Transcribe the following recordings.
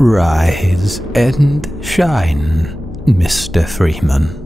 Rise and shine, Mr. Freeman.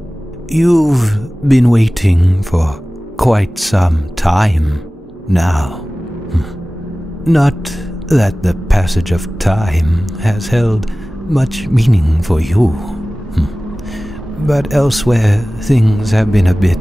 You've been waiting for quite some time now. Hmm. Not that the passage of time has held much meaning for you. Hmm. But elsewhere, things have been a bit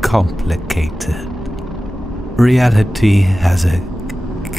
complicated. Reality has a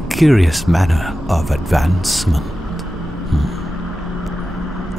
curious manner of advancement.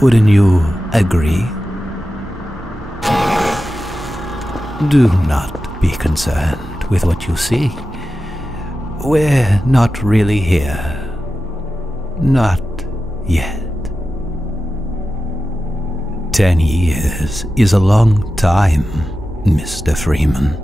Wouldn't you agree? Do not be concerned with what you see. We're not really here. Not yet. Ten years is a long time, Mr. Freeman.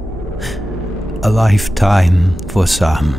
A lifetime for some.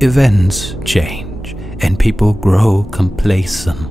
Events change and people grow complacent.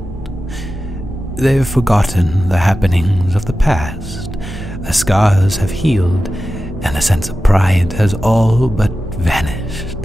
They've forgotten the happenings of the past. The scars have healed, and the sense of pride has all but vanished.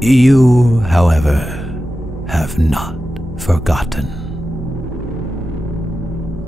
You, however, have not forgotten.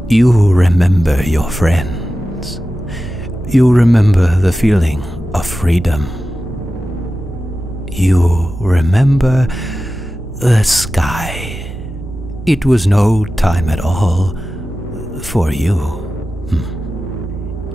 You remember your friends. You remember the feeling of freedom. You remember the sky it was no time at all for you.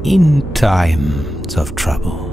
In times of trouble,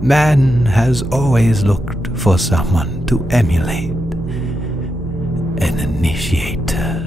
man has always looked for someone to emulate, an initiator.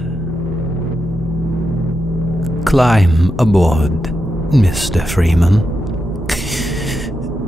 Climb aboard, Mr. Freeman.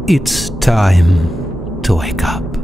It's time to wake up.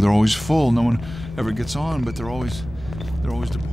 They're always full. No one ever gets on, but they're always they're always departing.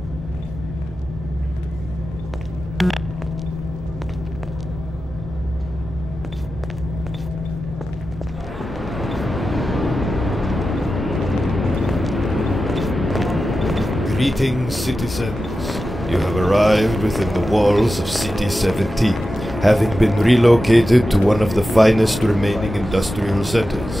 Greetings, citizens. You have arrived within the walls of City 17, having been relocated to one of the finest remaining industrial centers.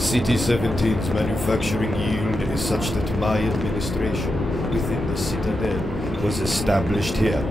City 17's manufacturing yield is such that my administration within the Citadel was established here.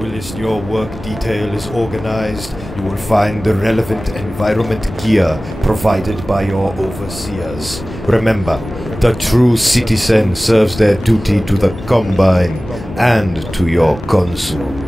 Whilst your work detail is organized, you will find the relevant environment gear provided by your overseers. Remember, The true citizen serves their duty to the Combine and to your consul.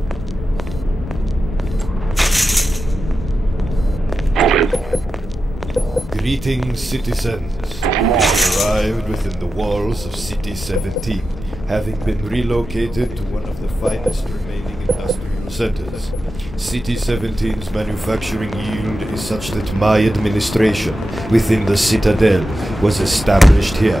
Greetings, citizens. Have arrived within the walls of City 17, having been relocated to one of the finest remaining industrial centers. City 17's manufacturing yield is such that my administration within the Citadel was established here.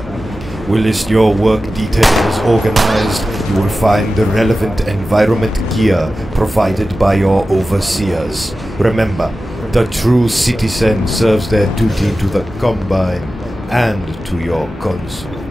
We list your work details organized. You will find the relevant environment gear provided by your overseers. Remember, the true citizen serves their duty to the Combine and to your consul.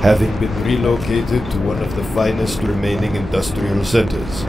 Having been relocated to one of the finest remaining industrial centers.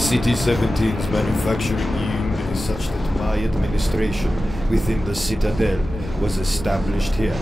City 17's manufacturing yield is such that my administration within the Citadel was established here.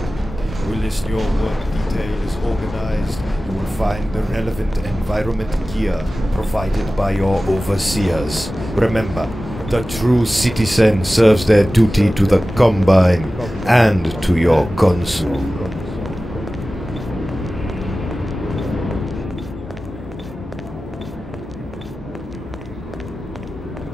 We list your work details organized. You will find the relevant environment gear provided by your overseers. Remember, the true citizen serves their duty to the Combine and to your consul.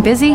I'm busy?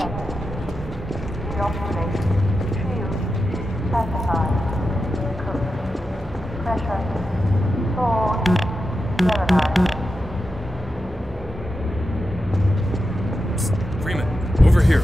Freeman, over here.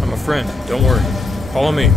I'm a friend. Don't worry. Follow me.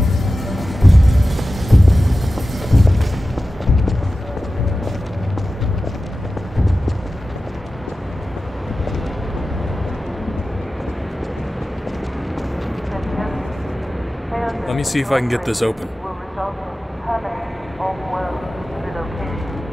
Me see if I can get this open.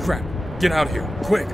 Crap. Get out of here. Quick.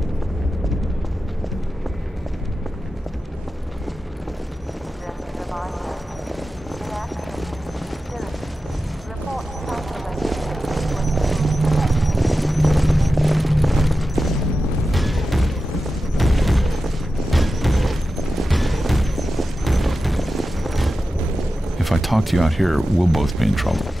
Talk to you out here, we'll both be in trouble.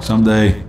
Someday,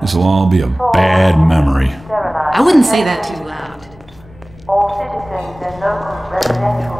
this will all be a bad memory. I wouldn't say that too loud. All citizens and local residential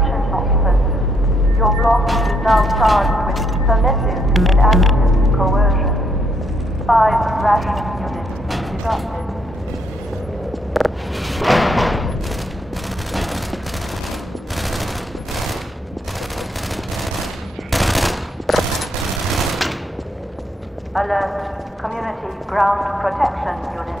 Ground Protection Unit.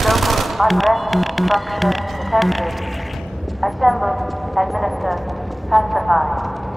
Local unrest structure detected. Assemble, administer, pacify.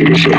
Citizen.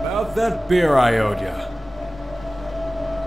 About that beer I owed you.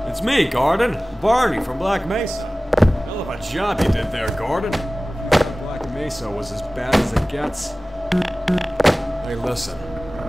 It's me, Gordon. Barney from Black Mesa. Hell of a job you did there, Gordon. Mesa was as bad as it gets. Hey, listen.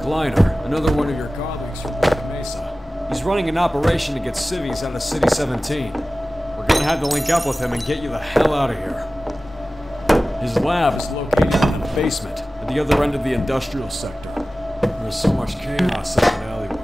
Kleiner, another one of your colleagues from Black Mesa. He's running an operation to get civvies out of City 17. We're gonna have to link up with him and get you the hell out of here. His lab is located in the basement at the other end of the industrial sector. There's so much chaos in that alleyway.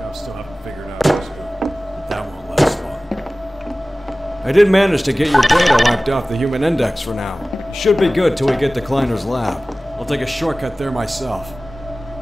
Cops still haven't figured out who's who, but that won't last long. I did manage to get your data wiped off the human index for now. Should be good till we get to Kleiner's lab. I'll take a shortcut there myself.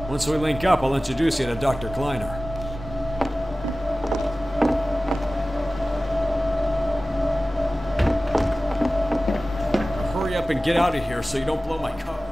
Once we link up, I'll introduce you to Dr. Kleiner. Hurry up and get out of here so you don't blow my cover.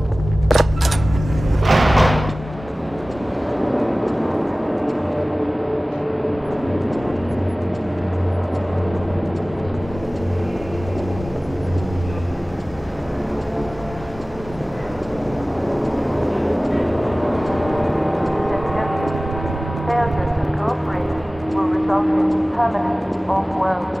Off-world relocation.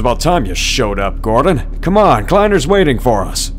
It's about time you showed up, Gordon. Come on, Kleiner's waiting for us.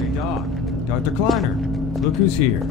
Hey, Doc. Dr. Kleiner. Look who's here.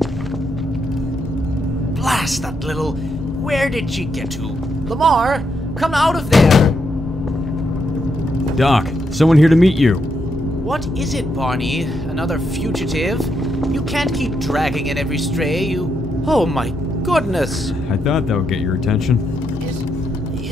Blast that little. Where did she someone here to meet you. What is it, Barney? Another fugitive? You can't keep dragging in every stray, you. Oh my goodness! I thought that would get your attention. Is.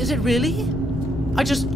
Is it really? I just.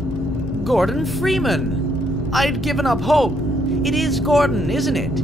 Gordon Freeman! I'd given up hope. It is Gordon, isn't it?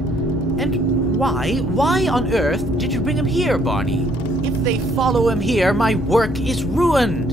And why, why on earth did you bring him here, Barney? If they follow him here, my work is ruined.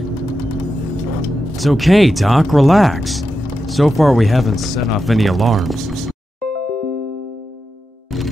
It's okay, Doc. Relax. So far, we haven't set off any alarms.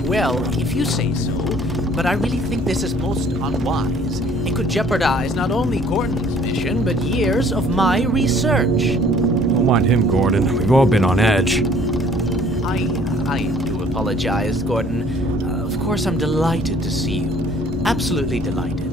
Well, if you say so, but I really think this is most unwise. It could jeopardize not only Gordon's mission, but years of my research. Don't mind him, Gordon. We've all been on edge. I. I do apologize, Gordon. Uh, of course, I'm delighted to see you. Absolutely delighted.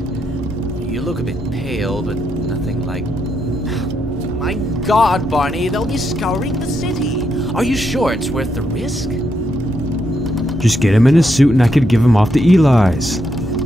You look a bit pale, but nothing like. My god, Barney, they'll be scouring the city. Are you sure it's worth the risk? Just get him in his suit and I could give him off to Eli's.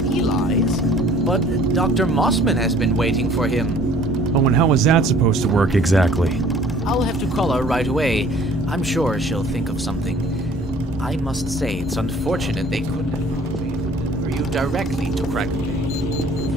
Eli's? But Dr. Mossman has been waiting for him. Oh, and how is that supposed to work exactly? I'll have to call her right away. I'm sure she'll think of something. I must say, it's unfortunate they couldn't have found a way to deliver you directly to Bay.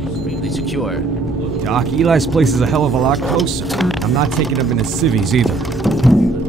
Extremely secure. Doc, Eli's place is a hell of a lot closer. I'm not taking him in his civvies either.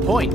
Point.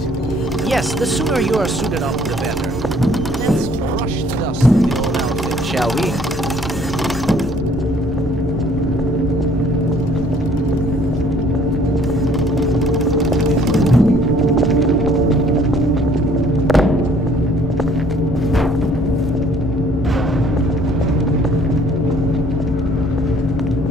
Yes, the sooner you are suited up, the better. Let's brush dust the old outfit, shall we?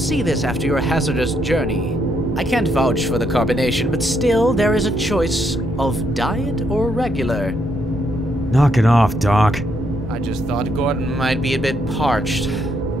See this after your hazardous journey. I can't vouch for the carbonation, but still, there is a choice of diet or regular. Knock it off, Doc. I just thought Gordon might be a bit parched.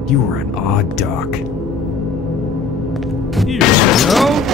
You were an odd duck.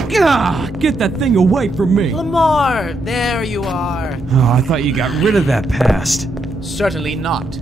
Gah! Get that thing away from me! Lamar! There you are! Oh, I thought you got rid of that past. Certainly not.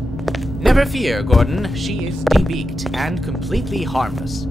Never fear, Gordon. She is debeaked and completely harmless.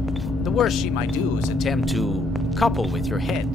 Worst she might do is attempt to couple with your head.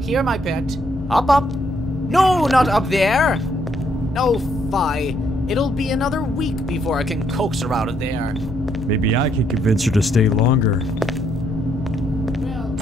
Here, my pet. Up, up. No, not up there. No, fie. It'll be another week before I can coax her out of there. Maybe I can convince her to stay longer. Well,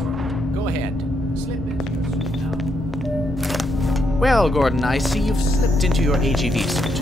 go ahead. Slip into your suit now. Well, Gordon, I see you've slipped into your HEV suit.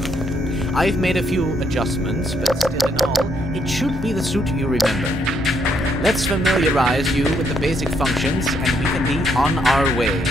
I've made a few adjustments, but still in all, it should be the suit you remember. Let's familiarize you with the basic functions, and we can be on our way.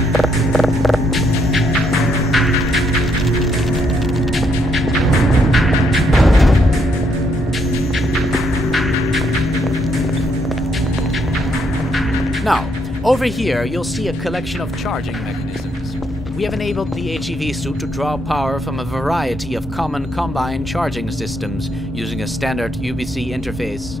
Over here, you'll see a collection of charging mechanisms. We have enabled the HEV suit to draw power from a variety of common combine charging systems using a standard UBC interface.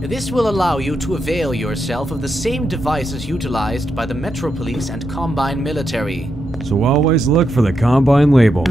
This will allow you to avail yourself of the same devices utilized by the Metro Police and Combine military. So always look for the Combine label.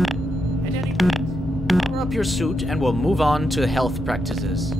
At any rate, power up your suit and we'll move on to health practices.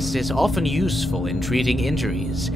Interface is often useful in treating injuries.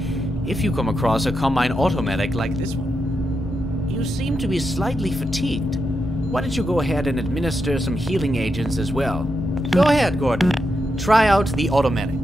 If you come across a Combine automatic like this one, you seem to be slightly fatigued. Why don't you go ahead and administer some healing agents as well? Go ahead, Gordon. Try out the automatic.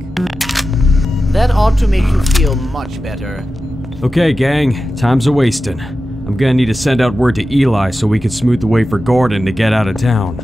That ought to make you feel much better. Okay, gang, time's a wasting. I'm gonna need to send out word to Eli so we can smooth the way for Gordon to get out of town.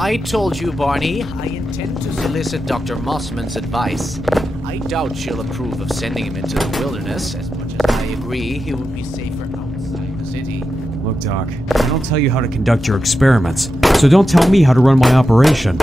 I told you, Barney, I intend to solicit Dr. Mossman's advice. I doubt she'll approve of sending him into the wilderness, as much as I agree he would be safer outside the city. Look, Doc, I don't tell you how to conduct your experiments, so don't tell me how to run my operation.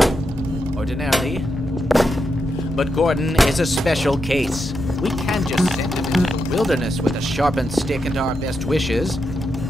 Ordinarily. But Gordon is a special case. We can't just send him into the wilderness with a sharpened stick and our best wishes.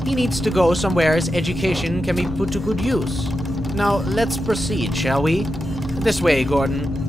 He needs to go somewhere his education can be put to good use. Now, let's proceed, shall we? This way, Gordon.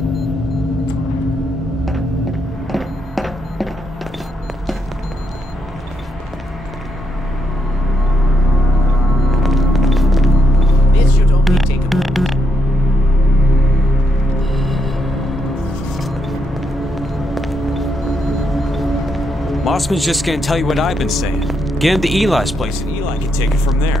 Mossman's just gonna tell you what I've been saying. Get him to Eli's place and Eli can take it from there.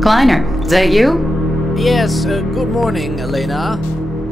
Kleiner, is that you? Yes, uh, good morning, Elena.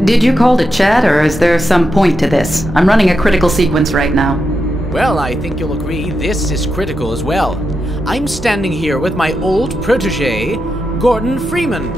Did you call to chat, or is there some point to this? I'm running a critical sequence right now. Well, I think you'll agree this is critical as well. I'm standing here with my old protege, Gordon Freeman.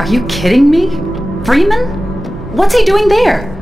Are you kidding me? Freeman? What's he doing there?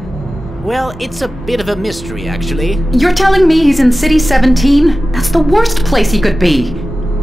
Well, it's a bit of a mystery, actually. You're telling me he's in City 17? That's the worst place he could be.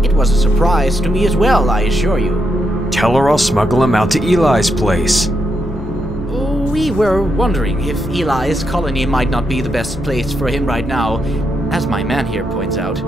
It was a surprise to me as well, I assure you. Tell her I'll smuggle him out to Eli's place. Oh, we were wondering if Eli's colony might not be the best place for him right now. As my man here points out,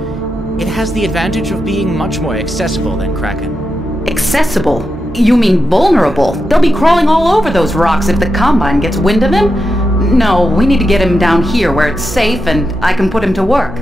it has the advantage of being much more accessible than Kraken. Accessible? You mean vulnerable? They'll be crawling all over those rocks if the Combine gets wind of him? No, we need to get him down here where it's safe and I can put him to work.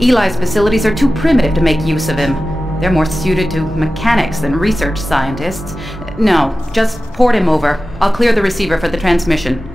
Eli's facilities are too primitive to make use of him. They're more suited to mechanics than research scientists. No, just port him over. I'll clear the receiver for the transmission.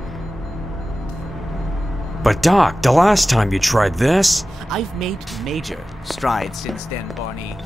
But Doc, the last time you tried this, I've made major strides since then, Barney.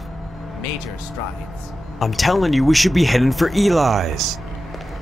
Major strides. I'm telling you we should be heading for Eli's.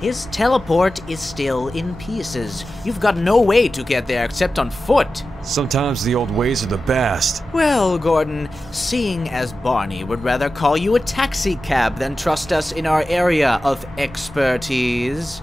His teleport is still in pieces. You've got no way to get there except on foot. Sometimes the old ways are the best. Well, Gordon, seeing as Barney would rather call you a taxi cab than trust us in our area of expertise.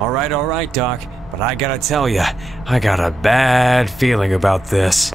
Alright, alright, Doc, but I gotta tell you, I got a bad feeling about this.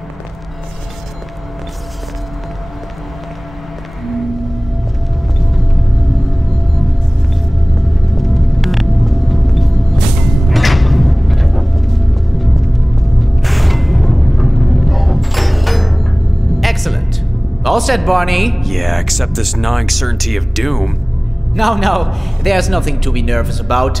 All set, Barney. Yeah, except this gnawing certainty of doom. No, no, there's nothing to be nervous about.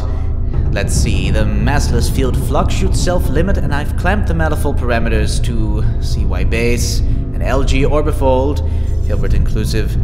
Let's see, the massless field flux should self-limit, and I've clamped the manifold parameters to CY base and LG orbifold, Hilbert inclusive.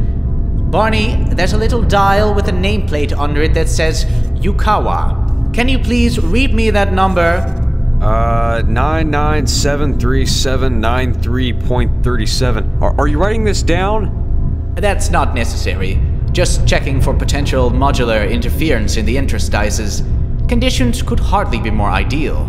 Barney, there's a little dial with a nameplate under it that says Yukawa. Can you please read me that number? Uh, 9973793.37. Are, are you writing this down? That's not necessary. Just checking for potential modular interference in the interstices. Conditions could hardly be more ideal.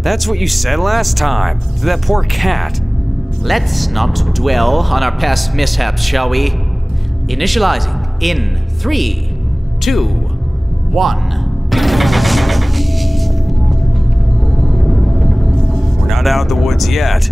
That's what you said last time, to that poor cat. Let's not dwell on our past mishaps, shall we? Initializing in three, two, one. Not out of the woods yet.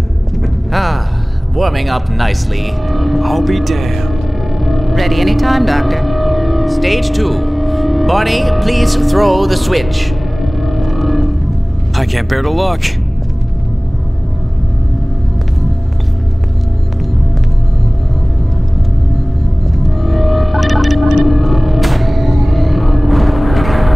Ah, warming up nicely. I'll be damned. Ready anytime, Doctor. Stage two. Barney, please throw the switch. I can't bear to look.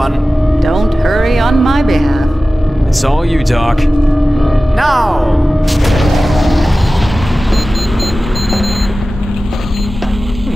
Final sequence. I've got this one. Don't hurry on my behalf. It's all you, Doc. No!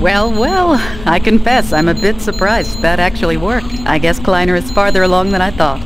Well, well, I confess I'm a bit surprised that actually worked. I guess Kleiner is farther along than I thought.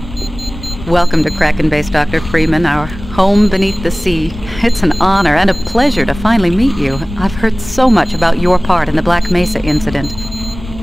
Welcome to Kraken Base, Dr. Freeman, our home beneath the sea. It's an honor and a pleasure to finally meet you. I've heard so much about your part in the Black Mesa incident.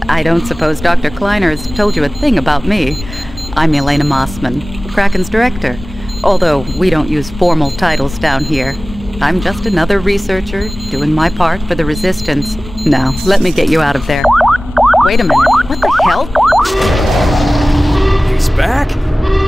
I don't suppose Dr. Kleiner has told you a thing about me. I'm Elena Mossman, Kraken's director, although we don't use formal titles down here. I'm just another researcher doing my part for the Resistance. Now, let me get you out of there. Wait a minute. What the hell? He's back?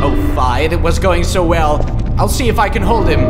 Oh, fine. It was going so well. I'll see if I can hold him.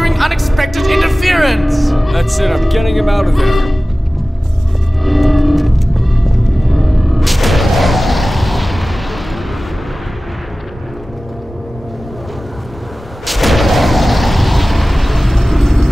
Unexpected interference. That's it, I'm getting him out of there.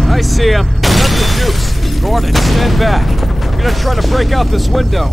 I see him. That's the juice. Gordon, stand back. I'm gonna try to break out this window.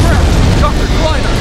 Crap! Dr. Kleiner!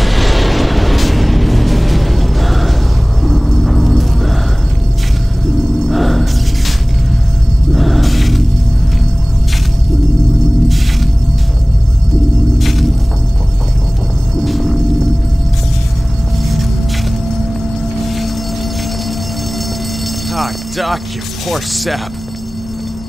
Doc, you poor sap.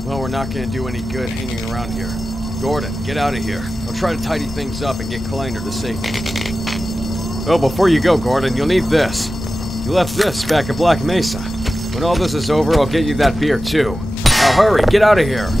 Well, we're not gonna do any good hanging around here. Gordon, get out of here. I'll try to tidy things up and get Kleiner to safety. Oh, before you go, Gordon, you'll need this. You left this back at Black Mesa. When all this is over, I'll get you that beer, too. Now hurry, get out of here.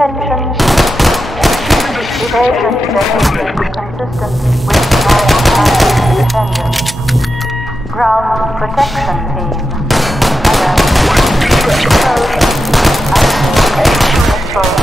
Attention. Evasion is consistent with normal defenders. Ground protection team. Code.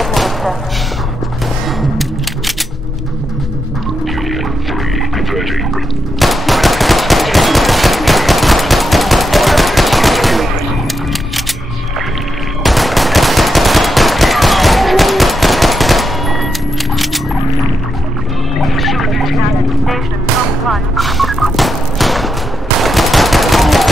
Administer.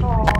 Oh.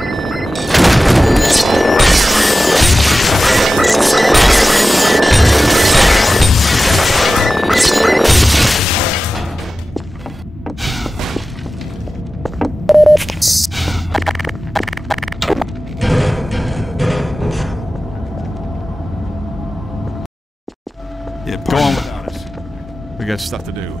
Yeah, go on without us. We got stuff to do.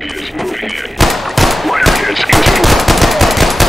is moving in. Wirehead schedule.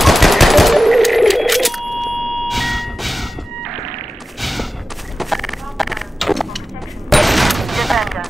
Defender.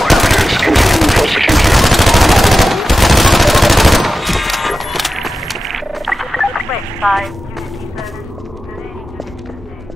Wirehead schedule. Prosecution. Quick, five. Unity service. Remaining units to stay.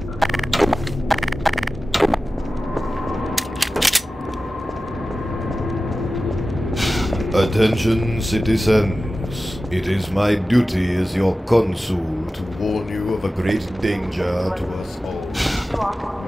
Attention, citizens. It is my duty as your consul to warn you of a great danger to us all.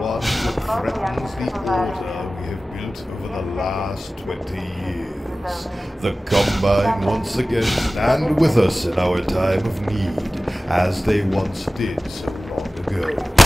One that threatens the order we have built over the last 20 years. The Combine once again stand with us in our time of need, as they once did so long ago.